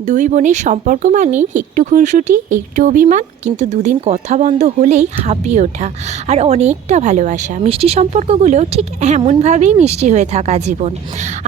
দুই বোনের সম্পর্ক মানেই একটু খুনসুটি, একটু অভিমান, কিন্তু দুদিন কথা বন্ধ হলেই হাঁপিয়ে ওঠা আর অনেকটা ভালোবাসা। মিষ্টি সম্পর্কগুলো ঠিক এমনভাবেই মিষ্টি হয়ে থাকা জীবন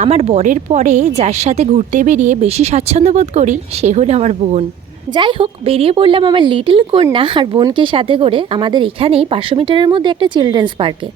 আমার বরের পরে যার সাথে ঘুরতে বেরিয়ে বেশি স্বাচ্ছন্দ্য বোধ করি, সে হলো আমার বোন। যাই হোক, বেরিয়ে পড়লাম আমার লিটল কন্যা আর বোনকে সাথে করে আমাদের এখানেই পাঁচশো মিটারের মধ্যে একটা চিলড্রেন্স পার্কে।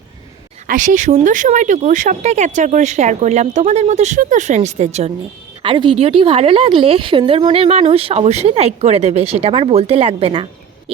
আর সেই সুন্দর সময়টুকু সবটাই ক্যাপচার করে শেয়ার করলাম তোমাদের মতো সুন্দর ফ্রেন্ডসদের জন্যে। আর ভিডিওটি ভালো লাগলে সুন্দর মনের মানুষ অবশ্যই লাইক করে দেবে, সেটা আমার বলতে লাগবে না।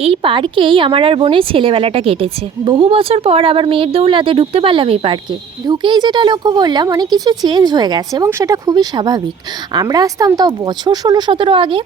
এই পার্কেই আমার আর বোনের ছেলেবেলাটা কেটেছে। বহু বছর পর আবার মেয়ের দৌলাতে ঢুকতে পারলাম এই পার্কে। ঢুকেই যেটা লক্ষ্য করলাম, অনেক কিছু চেঞ্জ হয়ে গেছে এবং সেটা খুবই স্বাভাবিক। আমরা আসতাম তাও বছর ষোলো সতেরো আগে।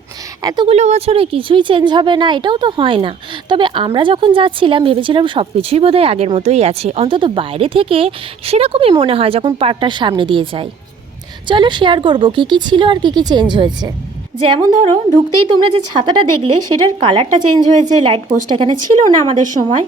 এতগুলো বছরে কিছুই চেঞ্জ হবে না, এটাও তো হয় না। তবে আমরা যখন যাচ্ছিলাম, ভেবেছিলাম সব কিছুই বোধহয় আগের মতোই আছে। অন্তত বাইরে থেকে সেরকমই মনে হয় যখন পার্কটার সামনে দিয়ে যাই। চলো শেয়ার করব কী কী ছিল আর কী কী চেঞ্জ হয়েছে। যেমন ধরো ঢুকতেই তোমরা যে ছাতাটা দেখলে সেটার কালারটা চেঞ্জ হয়েছে লাইট পোস্ট এখানে ছিল না আমাদের সময়।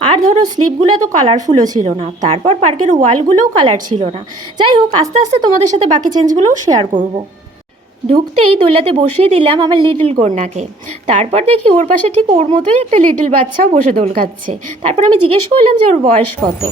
আর ধরো স্লিপগুলো তো কালারফুলও ছিল না। তারপর পার্কের ওয়ালগুলোও কালার ছিল না। যাই হোক আস্তে আস্তে তোমাদের সাথে বাকি চেঞ্জগুলোও শেয়ার করব। ঢুকতেই দোলাতে বসিয়ে দিলাম আমার লিটল কন্যাকে। তারপর দেখি ওর পাশে ঠিক ওর মতোই একটা লিটল বাচ্চাও বসে দোল খাচ্ছে। তারপর আমি জিজ্ঞেস করলাম যে ওর বয়স কত?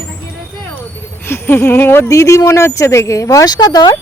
ও দিদি মনে হচ্ছে দেখে। বয়স কত ওর?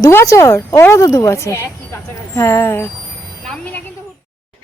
দু বছর ওরও তো দু বছর হ্যাঁ।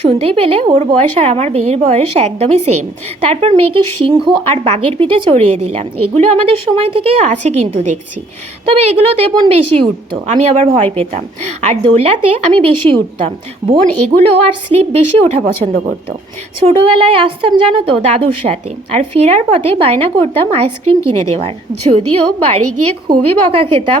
শুনতেই পেলে ওর বয়স আর আমার মেয়ের বয়স একদমই সেম তারপর মেয়েকে সিংহ আর বাঘের পিঠে চড়িয়ে দিলাম। এগুলো আমাদের সময় থেকেই আছে কিন্তু দেখছি। তবে এগুলোতে বোন বেশি উঠতো, আমি আবার ভয় পেতাম। আর দোলাতে আমি বেশি উঠতাম। বোন এগুলো আর স্লিপ বেশি ওঠা পছন্দ করতো। ছোটোবেলায় আসতাম জানো তো দাদুর সাথে। আর ফেরার পথে বায়না করতাম আইসক্রিম কিনে দেওয়ার। যদিও বাড়ি গিয়ে খুবই বকা খেতাম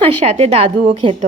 আর সাথে দাদুও খেত।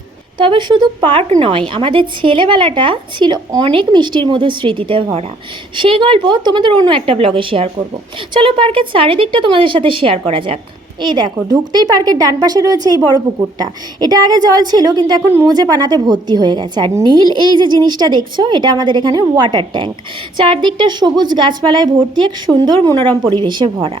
তবে শুধু পার্ক নয়, আমাদের ছেলেবেলাটা ছিল অনেক মিষ্টির মধুর স্মৃতিতে ভরা। সেই গল্প তোমাদের অন্য একটা ব্লগে শেয়ার করব। চলো পার্কের চারিদিকটা তোমাদের সাথে শেয়ার করা যাক। এই দেখো, ঢুকতেই পার্কের ডান পাশে রয়েছে এই বড় পুকুরটা। এটা আগে জল ছিল, কিন্তু এখন মোজে পানাতে ভর্তি হয়ে গেছে। আর নীল এই যে জিনিসটা দেখছ, এটা আমাদের এখানে ওয়াটার ট্যাঙ্ক চারদিকটা সবুজ গাছপালায় ভর্তি এক সুন্দর মনোরম পরিবেশে ভরা।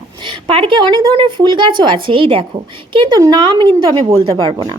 পার্কে অনেক ধরনের ফুল গাছও আছে, এই দেখো। কিন্তু নাম কিন্তু আমি বলতে পারব না।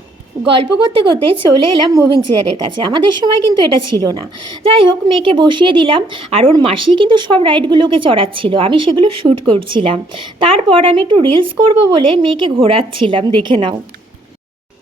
গল্প করতে করতে চলে এলাম মুভিং চেয়ারের কাছে। আমাদের সময় কিন্তু এটা ছিল না। যাই হোক, মেয়েকে বসিয়ে দিলাম আর ওর মাসি কিন্তু সব রাইডগুলোকে চড়াচ্ছিল। আমি সেগুলো শ্যুট করছিলাম। তারপর আমি একটু রিলস করব বলে মেয়েকে ঘোরাচ্ছিলাম, দেখে নাও।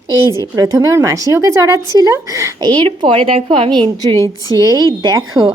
এই যে, প্রথমে ওর মাসি ওকে চড়াচ্ছিল। এরপরে দেখো আমি এন্ট্রি নিচ্ছি। এই দেখো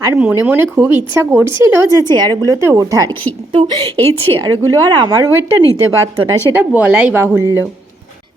আর মনে মনে খুব ইচ্ছা করছিল যে চেয়ারগুলোতে ওঠার, কিন্তু এই চেয়ারগুলো আর আমার ওয়েটটা নিতে পারতো না, সেটা বলাই বাহুল্য।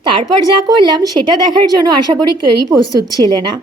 তারপর যা করলাম, সেটা দেখার জন্য আশা করি কেউই প্রস্তুত ছিলে না।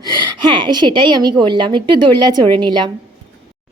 হ্যাঁ সেটাই আমি করলাম, একটু দোল্লা চড়ে নিলাম।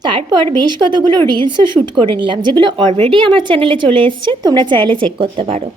তারপর বেশ কতগুলো রিলসও শ্যুট করে নিলাম, যেগুলো অলরেডি আমার চ্যানেলে চলে এসছে, তোমরা চাইলে চেক করতে পারো।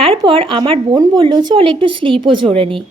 তারপর আমার বোন বলল, চল একটু স্লিপও চড়ে নিই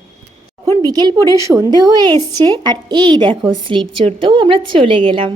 তখন বিকেল পরে সন্ধে হয়ে এসছে, আর এই দেখো স্লিপ চড়তেও আমরা চলে গেলাম।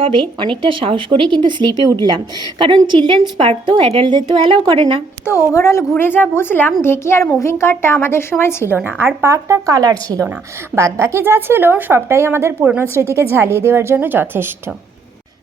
তবে অনেকটা সাহস করেই কিন্তু স্লিপে উঠলাম। কারণ চিলড্রেন্স পার্ক তো অ্যাডাল্টদের তো অ্যালাউ করে না। তো ওভারঅল ঘুরে যা বুঝলাম, ঢেকি আর মুভিং কারটা আমাদের সময় ছিল না, আর পার্কটার কালার ছিল না। বাদবাকি যা ছিল, সবটাই আমাদের পুরনো স্মৃতিকে ঝালিয়ে দেওয়ার জন্য যথেষ্ট।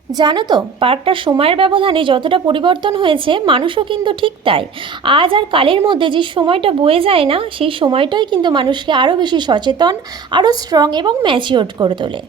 জানো তো, পার্কটার সময়ের ব্যবধানে যতটা পরিবর্তন হয়েছে, মানুষও কিন্তু ঠিক তাই। আজ আর কালের মধ্যে যে সময়টা বয়ে যায় না, সেই সময়টাই কিন্তু মানুষকে আরও বেশি সচেতন, আরও স্ট্রং এবং ম্যাচিওর্ড করে তোলে।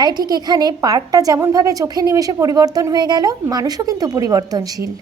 তাই ঠিক এখানে পার্কটা যেমনভাবে চোখে নিমেষে পরিবর্তন হয়ে গেল, মানুষও কিন্তু পরিবর্তনশীল।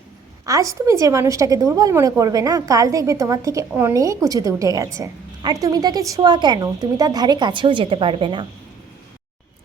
আজ তুমি যে মানুষটাকে দুর্বল মনে করবে না, কাল দেখবে তোমার থেকে অনেক উঁচুতে উঠে গেছে। আর তুমি তাকে ছোঁয়া কেন? তুমি তার ধারে কাছেও যেতে পারবে না।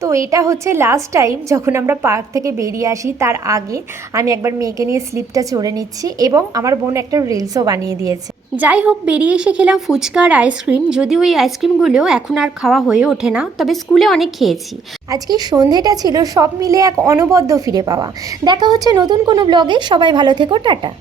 তো এটা হচ্ছে লাস্ট টাইম যখন আমরা পার্ক থেকে বেরিয়ে আসি, তার আগে আমি একবার মেয়েকে নিয়ে স্লিপটা চড়ে নিচ্ছি এবং আমার বোন একটা রিলসও বানিয়ে দিয়েছে। যাই হোক বেরিয়ে এসে খেলাম ফুচকা আর আইসক্রিম। যদিও ওই আইসক্রিমগুলো এখন আর খাওয়া হয়ে ওঠে না, তবে স্কুলে অনেক খেয়েছি। আজকে সন্ধেটা ছিল, সব মিলে এক অনবদ্য ফিরে পাওয়া। দেখা হচ্ছে নতুন কোনো ব্লগে। সবাই ভালো থেকো, টাটা।